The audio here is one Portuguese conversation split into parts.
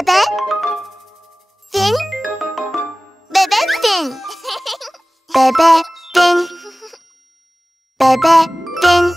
Bebê? Fin, Bebê fin, Bebê fin, Bebê fin.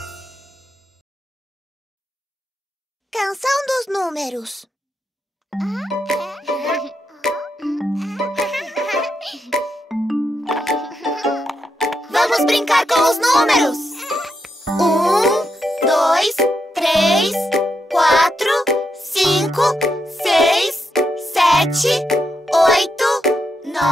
Canção dos números. Vamos brincar com os números!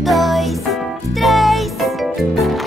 dois, três,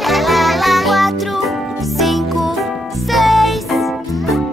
lá, lá, lá, quatro, cinco, seis,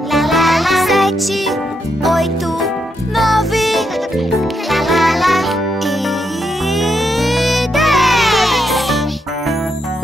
lá, lá, lá, sete, oito, nove, lá, lá, lá, e dez.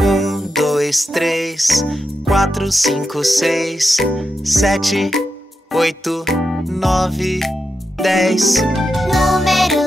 Um, dois, três, quatro, cinco, seis, sete, oito, nove, dez. Número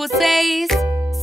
cinco, seis,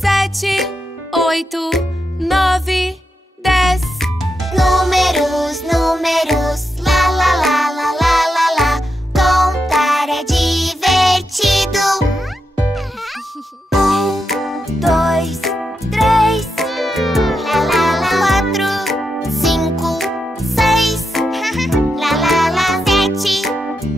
sete, oito, nove, dez. Números, números.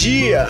dia!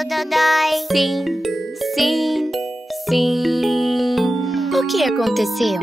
Meu dodói? Sim, sim, sim. O que aconteceu?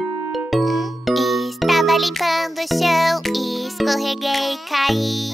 Estava limpando o chão e escorreguei e caí.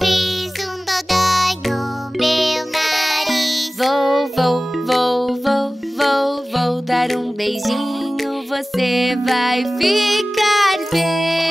Fiz um dodói no meu nariz. Vou, vou, vou, vou, vou, vou dar um beijinho. Você vai ficar bem.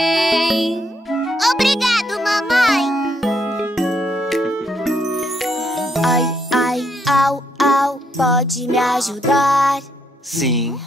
Pode me ajudar? Sim,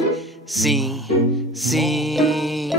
sim, sim.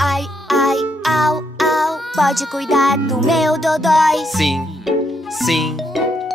Ai, ai, au, au, pode cuidar do meu dodói? Sim, sim,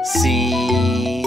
sim.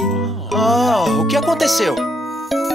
Oh, o que aconteceu?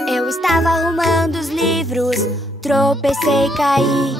Eu estava arrumando os livros, tropecei e caí.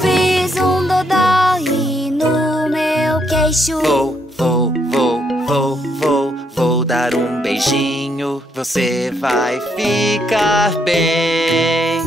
Fiz um dodói no meu queixo. Vou, vou, vou, vou, vou, vou dar um beijinho. Você vai ficar bem.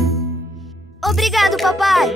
Obrigado, papai.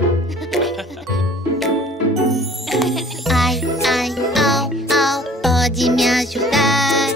ai, ai, au, au, pode me ajudar?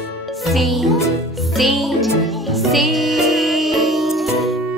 Sim, sim, sim.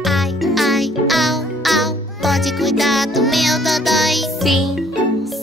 Ai, ai, au, au, pode cuidar do meu dodói? Sim,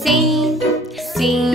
sim, sim.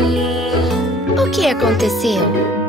O que aconteceu?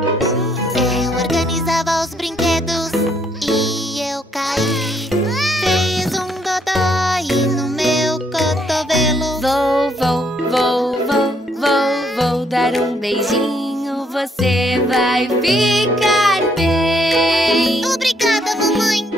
Beijinho. Você vai ficar bem. Obrigada, mamãe.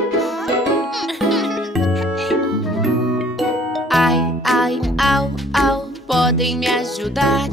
Ai, ai, au, au, podem me ajudar?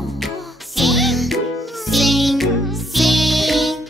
Sim, sim, sim.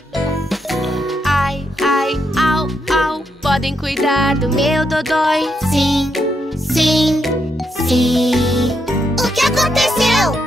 Ai, ai, au, au, podem cuidar do meu dodói? Sim, sim, sim. O que aconteceu?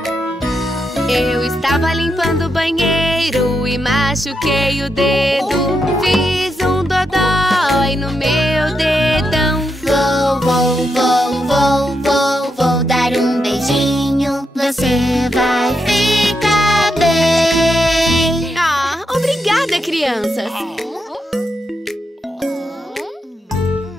Eu estava limpando o banheiro e machuquei o dedo. Fiz um dodói no meu dedão. Vou, vou, vou, vou, vou, vou dar um beijinho. Você vai ficar bem. Ah, obrigada, crianças.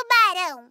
Tubarão.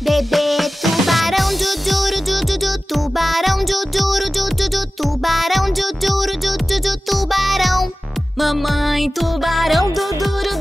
Bebê tubarão, jujuru, jujuju, tubarão, jujuru, jujuju, tubarão, jujuru, jujuju, tubarão. Mamãe tubarão do duro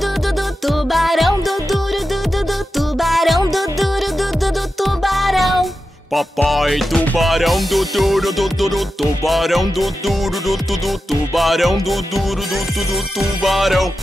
Papai tubarão do duro do duro tubarão do duro do tudo tubarão do duro do tudo tubarão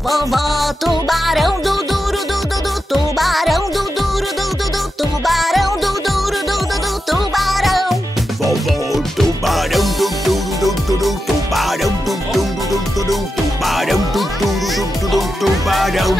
Vovó tubarão do duro do du, tubarão do duro do du, tubarão do duro do du, tubarão. Vovó tubarão do duro do duro tubarão do duro do duro tubarão do duro do duro tubarão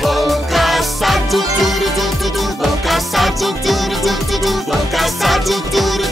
Vou caçar do duro do du, vou caçar do duro do du, du, vou caçar do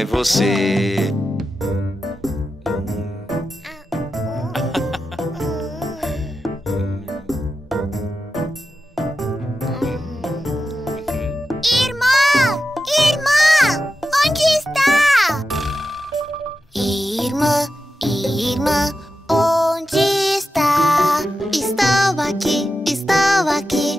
vai você?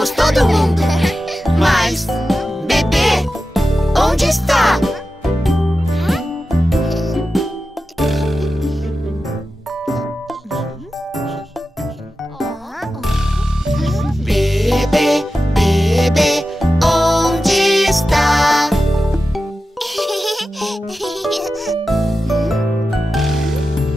Chamamos todo mundo. Mas, bebê, onde está?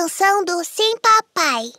Canção do Sim Papai.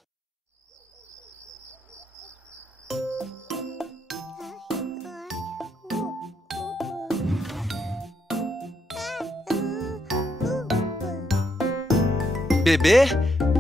Bebê?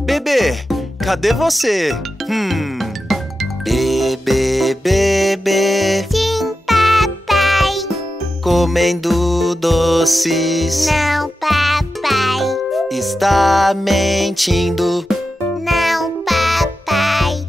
Bebê, cadê você? Hum. Bebê, bebê. Sim, papai. Comendo doces. Não, está mentindo. Não, papai.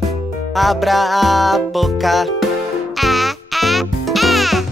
Abra a boca. Ah, ah, ah.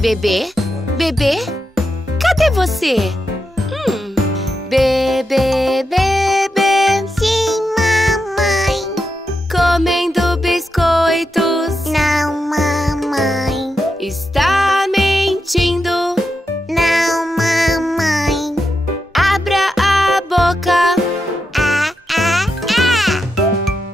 Bebê? Bebê? Cadê você? Hum, bebê.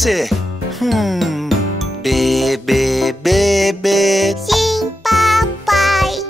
você? Hum. Bebê, bebê. Sim, papai.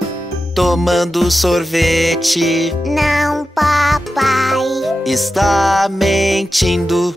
Tomando sorvete. Não, papai. Está mentindo.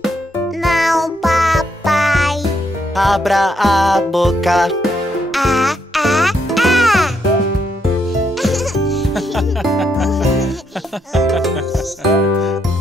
Não, papai. Abra a boca. Ah, ah, ah.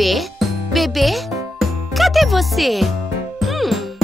Bebê? Bebê? Cadê você? Hum.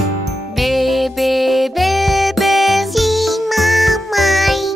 Bebê, bebê. Sim, mamãe.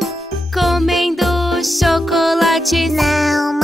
Comendo chocolate. Não,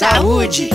saúde.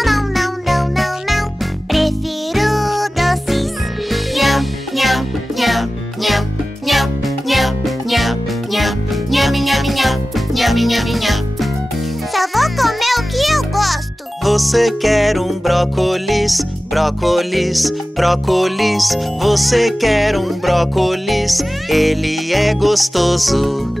brócolis, brócolis. Você quer um brócolis? Ele é gostoso.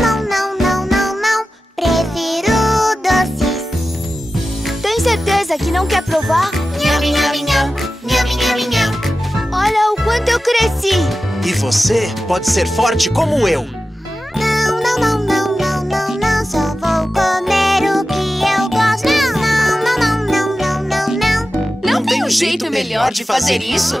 forte como eu. Não, não, não, não, não, não, não, só vou comer o que eu gosto. Não, não, não, não, não, não, não, não. Não tem um jeito melhor de fazer isso?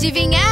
Adivinhar.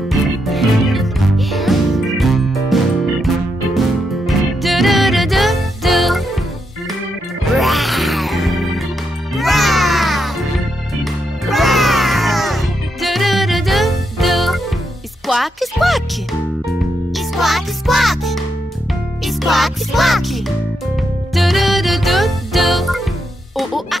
Ah,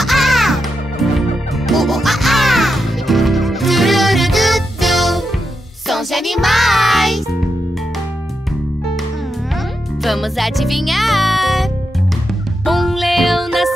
ah! Uh, uh, ah, ah! Tururududu. Sons de animais. Vamos adivinhar. Um leão na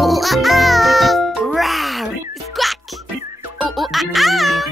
Uh, uh, ah, ah! Squawk. Uh, uh, ah, ah.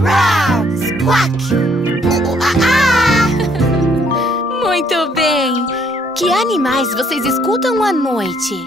Rá! Squawk! Uh, uh, ah, ah! Muito bem. Que animais vocês escutam à noite?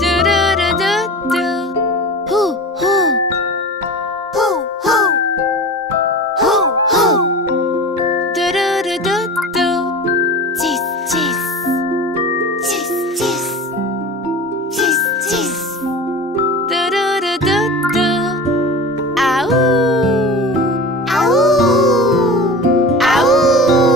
Tururududu.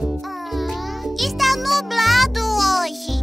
Hum, Está nublado hoje.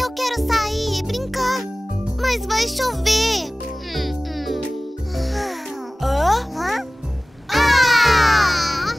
Eu quero sair e brincar, mas vai chover. Hã? Ah!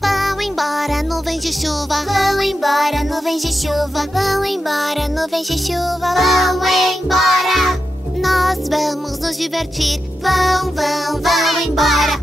Vão embora, nuvens de chuva. Vão embora, nuvens de chuva. Vão embora, nuvens de chuva. Vão embora. Nós vamos nos divertir. Vão, vão, vão embora.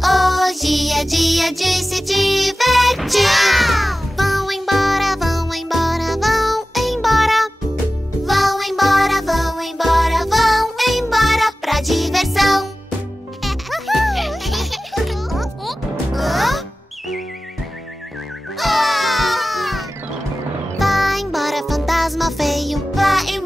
Hoje é dia de se divertir.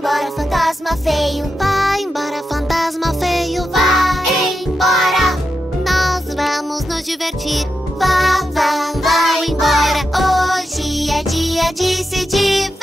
Embora, fantasma feio. Vai embora, fantasma feio. Vai embora. Nós vamos nos divertir. Vá, vá, vá embora. Hoje é dia de se divertir.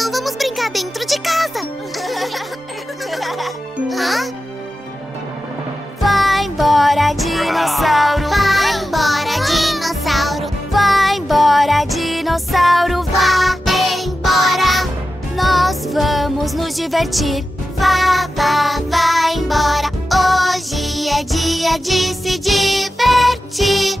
Divertir. Vá, vá, vá embora. Hoje é dia de se divertir.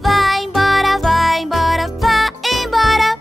Vai embora, vai embora, vá embora.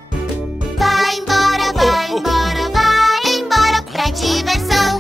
Vai embora, vai embora, vai embora pra diversão.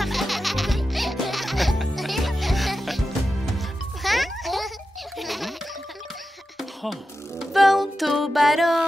Vão tubarões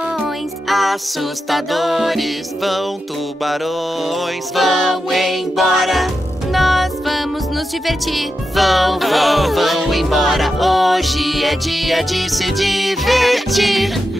assustadores. Vão tubarões, vão embora. Nós vamos nos divertir. Vão, vão, vão embora. Hoje é dia de se divertir.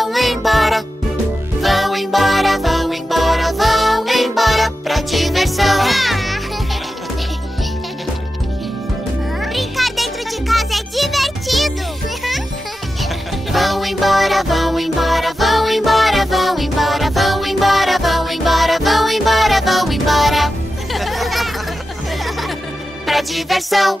Embora, vão embora, vão embora, vão embora, vão embora, vão embora, vão embora, vão embora. Pra diversão.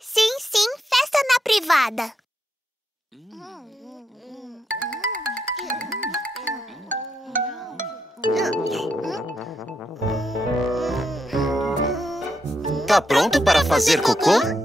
Sim, sim, festa na privada. Tá pronto para fazer cocô?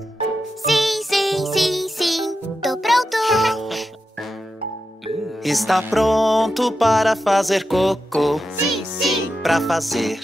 Está pronto para fazer cocô. Sim, sim. Pra fazer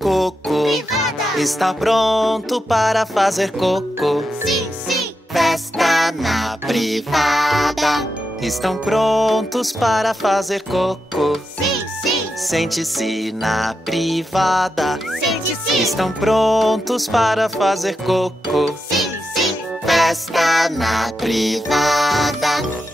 cocô. Privada. Está pronto para fazer cocô. Sim, sim. Festa na privada. Estão prontos para fazer cocô. Sim, sim. Sente-se na privada. Sente-se. Estão prontos para fazer cocô. Sim, sim. Festa na privada.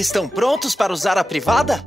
Estão prontos para usar a privada?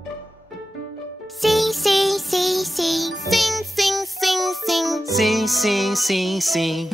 Sim, sim, sim, sim. Sim, sim, sim, sim. Sim, sim, sim, sim.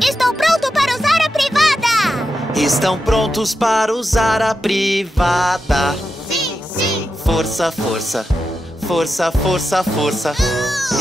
Estou pronto para usar a privada. Estão prontos para usar a privada. Sim, sim. Força, força. Força, força, força.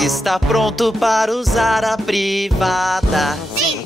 Está pronto para usar a privada. Sim.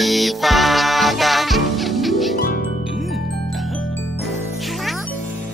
Privada.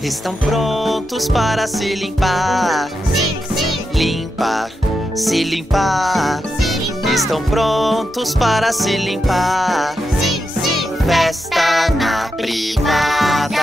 Estão prontos para se limpar. Sim, sim. Limpar, se limpar. Se limpar. Estão prontos para se limpar. Sim, sim. Festa na privada.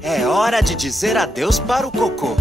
É hora de dizer adeus para o cocô.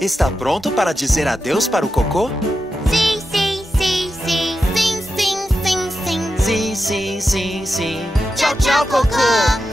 Está pronto para dizer adeus para o cocô? Sim, sim, sim, sim. Sim, sim, sim, sim. Sim, sim, sim, sim. Tchau, tchau, cocô.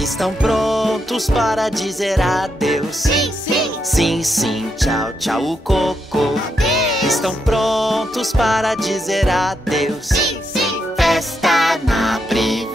Estão prontos para dizer adeus. Sim, sim. Sim, sim, tchau, tchau, o cocô. Adeus. Estão prontos para dizer adeus. Sim, sim. Festa na privada.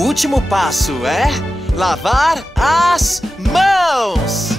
Último passo é lavar as mãos.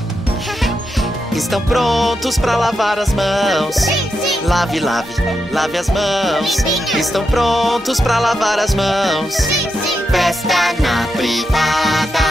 Estão prontos para lavar as mãos. Sim, sim. Lave, lave, lave as mãos. Limpinha. Estão prontos para lavar as mãos. Sim, sim. Festa na privada.